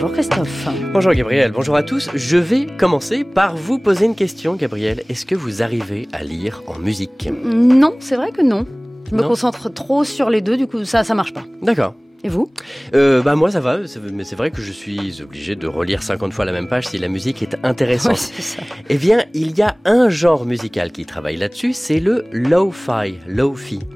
Bonjour Christophe. Bonjour Gabriel, bonjour à tous. Je vais commencer par vous poser une question, Gabriel. Est-ce que vous arrivez à lire en musique? Non, c'est vrai que non. Je me Non? concentre trop sur les deux, du coup ça ça marche pas. D'accord. Et vous? Euh, bah moi ça va, mais c'est vrai que je suis obligé de relire 50 fois la même page si la musique est intéressante. Ouais, c'est ça. Eh bien, il y a un genre musical qui travaille là-dessus, c'est le lo-fi, lo-fi,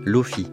lo-fi.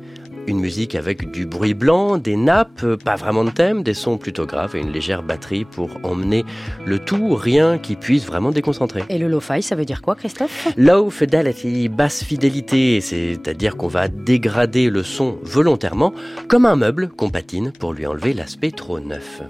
Une musique avec du bruit blanc, des nappes, euh, pas vraiment de thème, des sons plutôt graves et une légère batterie pour emmener le tout, rien qui puisse vraiment déconcentrer. Et le lo-fi, ça veut dire quoi Christophe? Low fidelity, basse fidélité, c'est-à-dire qu'on va dégrader le son volontairement, comme un meuble qu'on patine pour lui enlever l'aspect trop neuf.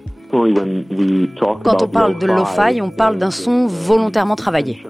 Quand on parle de lo-fi, on parle d'un son volontairement travaillé.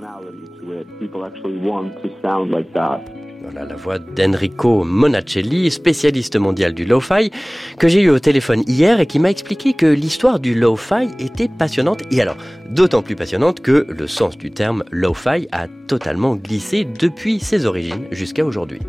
Voilà la voix d'Enrico Monacelli, spécialiste mondial du lo-fi, que j'ai eu au téléphone hier et qui m'a expliqué que l'histoire du lo-fi était passionnante, et alors d'autant plus passionnante que le sens du terme lo-fi a totalement glissé depuis ses origines jusqu'à aujourd'hui.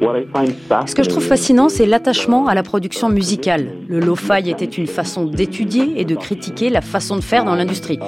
Ce que je trouve fascinant, c'est l'attachement à la production musicale. Le lo-fi était une façon d'étudier et de critiquer la façon de faire dans l'industrie.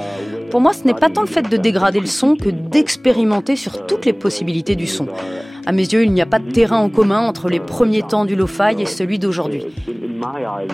Pour moi, ce n'est pas tant le fait de dégrader le son que d'expérimenter sur toutes les possibilités du son. À mes yeux, il n'y a pas de terrain en commun entre les premiers temps du lo-fi et celui d'aujourd'hui.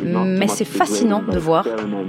Mais c'est fascinant de voir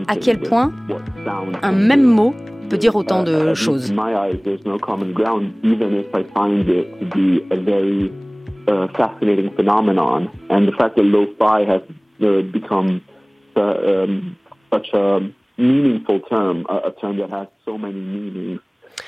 à quel point Un même mot peut dire autant de choses. Uh, fascinating phenomenon, and the fact that lo-fi has uh, become uh, um, such a meaningful term, a, a term that has so many meanings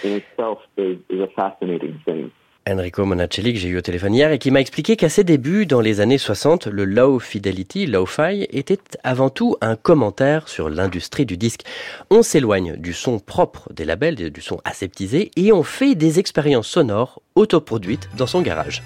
in itself, is, is a fascinating thing. Enrico Monacelli que j'ai eu au téléphone hier et qui m'a expliqué qu'à ses débuts dans les années 60, le low fidelity, low-fi, était avant tout un commentaire sur l'industrie du disque. On s'éloigne du son propre des labels, du son aseptisé, et on fait des expériences sonores autoproduites dans son garage.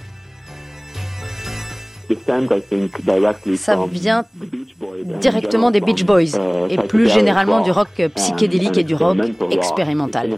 Ça vient directement des Beach Boys uh, et plus généralement du rock and- psychédélique et du rock expérimental.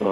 Uh,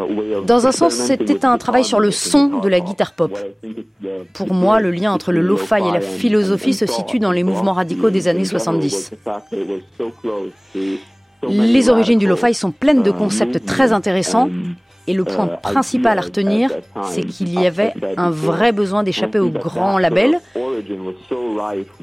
Dans un sens, c'était un travail sur le son de la guitar guitare pop. The- Pour moi, le lien entre le lo-fi et la philosophie se situe dans les mouvements radicaux des années 70. Les origines du lo-fi sont pleines de concepts très intéressants et le point principal à retenir, c'est qu'il y avait un vrai besoin d'échapper aux grands labels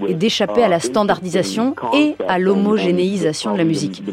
et d'échapper à la standardisation et à l'homogénéisation de la musique.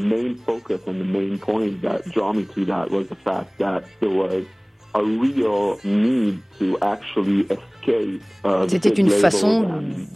C'était une façon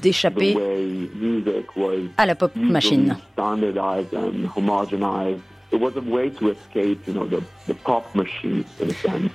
d'échapper à la pop machine. It was a way to escape, you know, the, the pop machines in a sense.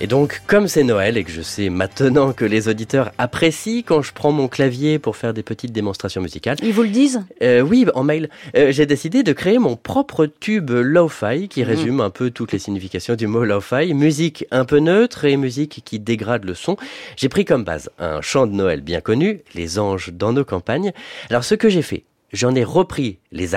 Et donc, comme c'est Noël et que je sais maintenant que les auditeurs apprécient quand je prends mon clavier pour faire des petites démonstrations musicales, Ils vous le disent Euh, oui, en mail. Euh, j'ai décidé de créer mon propre tube lo-fi qui résume un peu toutes les significations du mot lo-fi. Musique un peu neutre et musique qui dégrade le son. J'ai pris comme base un chant de Noël bien connu, Les anges dans nos campagnes. Alors ce que j'ai fait, j'en ai repris les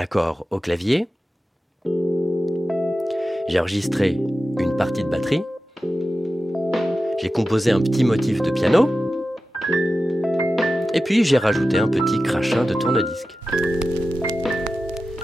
accords au clavier. J'ai enregistré une partie de batterie. J'ai composé un petit motif de piano. Et puis j'ai rajouté un petit crachin de tourne-disque.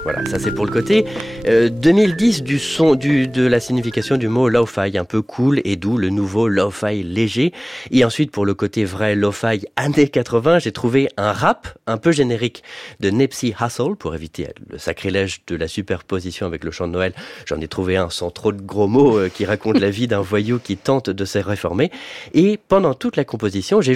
Voilà, ça c'est pour le côté euh, 2010 du son, du, de la signification du mot lo-fi, un peu cool et doux, le nouveau lo-fi léger. Et ensuite pour le côté vrai lo-fi années 80, j'ai trouvé un rap un peu générique de Nipsey Hussle pour éviter le sacrilège de la superposition avec le chant de Noël. J'en ai trouvé un sans trop de gros mots euh, qui raconte la vie d'un voyou qui tente de se réformer. Et pendant toute la composition, j'ai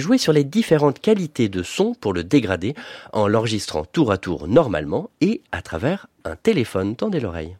joué sur les différentes qualités de son pour le dégrader en l'enregistrant tour à tour normalement et à travers un téléphone. Tendez l'oreille.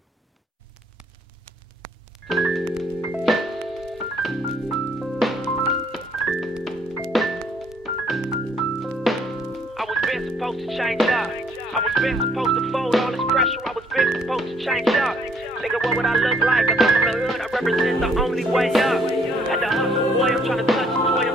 I represent the only way up. The hustle, boy, I'm touch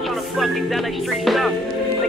I'm fuck these LA streets up. To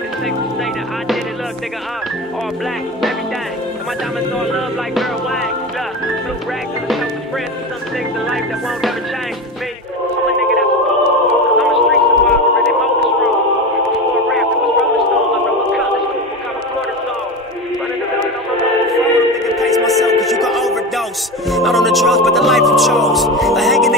say that I did it, look, nigga, up. All black, everything. And my diamonds all love like Earl Wang. Look, blue rags and the sofa friends, some things in life that won't ever change. Me, I'm a nigga that's supposed to I'm a street survivor and this road. Before rap, it was Rolling Stones, I know what color school, what kind of cortisone. Running the building on my own. Nigga, pace myself cause you can overdose. Not on the drugs, but the life you chose. The hanging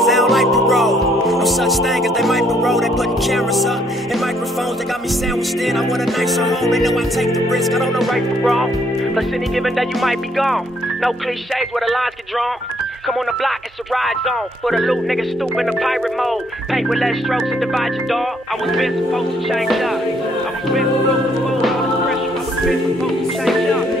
such thing as they might parole. They putting cameras up and microphones. They got me sandwiched in. I want a nicer home. They know I take the risk. I don't know right from wrong. Plus, any given day you might be gone. No cliches where the lines get drawn. Come on the block, it's a ride zone. For the loot, niggas stoop in the pirate mode. Paint with less strokes and divide your dog. I was been supposed to change up. I was been supposed to fold all this pressure. I was been supposed to change up.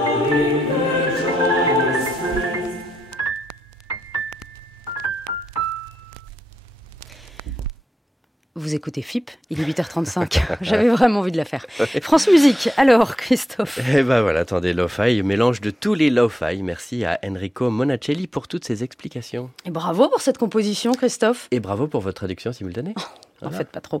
Vous écoutez FIP, il est 8h35. J'avais vraiment envie de la faire. France Musique, alors Christophe Eh ben voilà, attendez, lo-fi, mélange de tous les lo-fi. Merci à Enrico Monacelli pour toutes ces explications. Et bravo pour cette composition Christophe. Et bravo pour votre traduction simultanée. En fait, pas trop.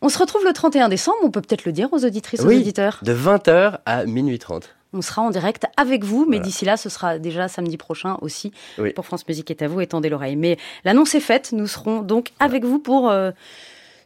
On se retrouve le 31 décembre, on peut peut-être le dire aux auditrices, aux auditeurs. de 20h à minuit 30. On sera en direct avec vous, mais Voilà. d'ici là, ce sera déjà samedi prochain aussi Oui. pour France Musique est à vous et tendez l'oreille. Mais l'annonce est faite, nous serons donc avec vous pour euh,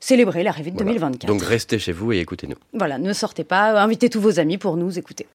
célébrer l'arrivée de Voilà. 2024. Donc restez chez vous et écoutez-nous. Voilà, ne sortez pas, invitez tous vos amis pour nous écouter.